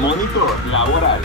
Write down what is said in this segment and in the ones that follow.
Monitor Laboral.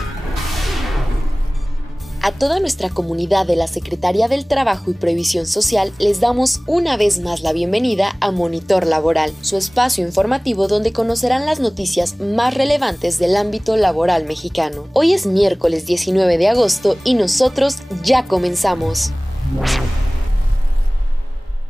A toda nuestra comunidad de la Secretaría del Trabajo y Previsión Social les damos una vez más la bienvenida a Monitor Laboral, su espacio informativo donde conocerán las noticias más relevantes del ámbito laboral mexicano. Hoy es miércoles 19 de agosto y nosotros ya comenzamos.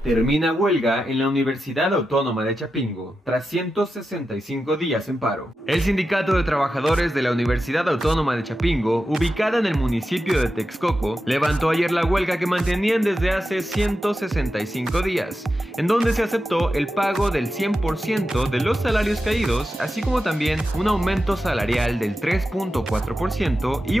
Termina huelga en la Universidad Autónoma de Chapingo tras 165 días en paro. El Sindicato de Trabajadores de la Universidad Autónoma de Chapingo, ubicada en el municipio de Texcoco, levantó ayer la huelga que mantenían desde hace 165 días, en donde se aceptó el pago del 100% de los salarios caídos, así como también un aumento salarial del 3.4% y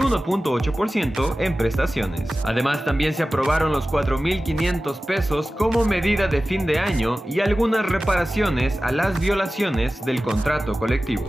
1.8% en prestaciones. Además, también se aprobaron los 4.500 pesos como medida de fin de año y algunas reparaciones a las violaciones del contrato colectivo.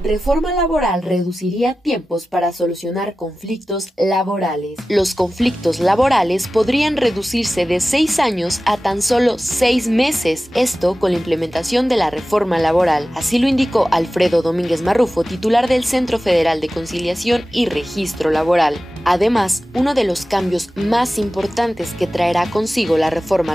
Reforma laboral reduciría tiempos para solucionar conflictos laborales. Los conflictos laborales podrían reducirse de seis años a tan solo seis meses, esto con la implementación de la reforma laboral. Así lo indicó Alfredo Domínguez Marrufo, titular del Centro Federal de Conciliación y Registro Laboral. Además, uno de los cambios más importantes que traerá consigo la reforma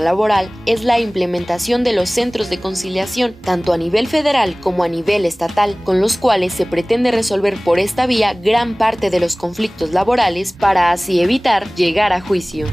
laboral es la implementación de los centros de conciliación, tanto a nivel federal como a nivel estatal, con los cuales se pretende resolver por esta vía gran parte de los conflictos laborales para así evitar llegar a juicio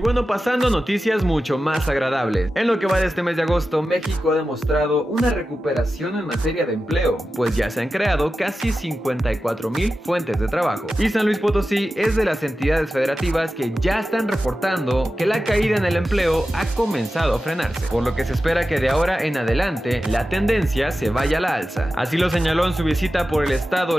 bueno, pasando a noticias mucho más agradables. En lo que va de este mes de agosto, México ha demostrado una recuperación en materia de empleo, pues ya se han creado casi 54 mil fuentes de trabajo. Y San Luis Potosí es de las entidades federativas que ya están reportando que la caída en el empleo ha comenzado a frenarse, por lo que se espera que de ahora en adelante la tendencia se vaya a la alza. Así lo señaló en su visita por el estado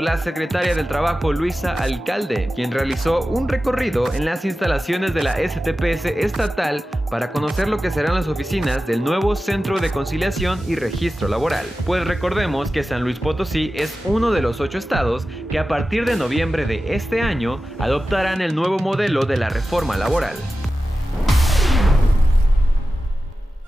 la secretaria del Trabajo Luisa Alcalde, quien realizó un recorrido en las instalaciones de la STP estatal para conocer lo que serán las oficinas del nuevo Centro de Conciliación y Registro Laboral. Pues recordemos que San Luis Potosí es uno de los ocho estados que a partir de noviembre de este año adoptarán el nuevo modelo de la reforma laboral.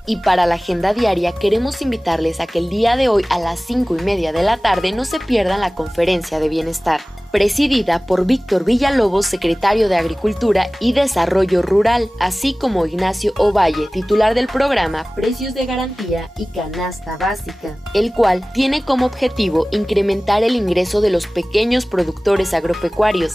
Y para la agenda diaria queremos invitarles a que el día de hoy a las 5 y media de la tarde no se pierdan la conferencia de bienestar presidida por Víctor Villalobos, secretario de Agricultura y Desarrollo Rural, así como Ignacio Ovalle, titular del programa Precios de Garantía y Canasta Básica, el cual tiene como objetivo incrementar el ingreso de los pequeños productores agropecuarios,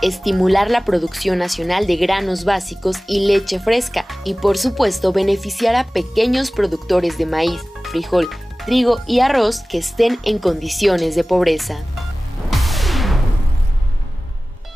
estimular la producción nacional de granos básicos y leche fresca, y por supuesto beneficiar a pequeños productores de maíz, frijol, trigo y arroz que estén en condiciones de pobreza.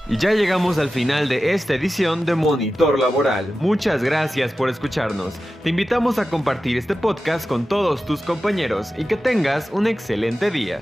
Y ya llegamos al final de esta edición de Monitor Laboral. Muchas gracias por escucharnos. Te invitamos a compartir este podcast con todos tus compañeros y que tengas un excelente día.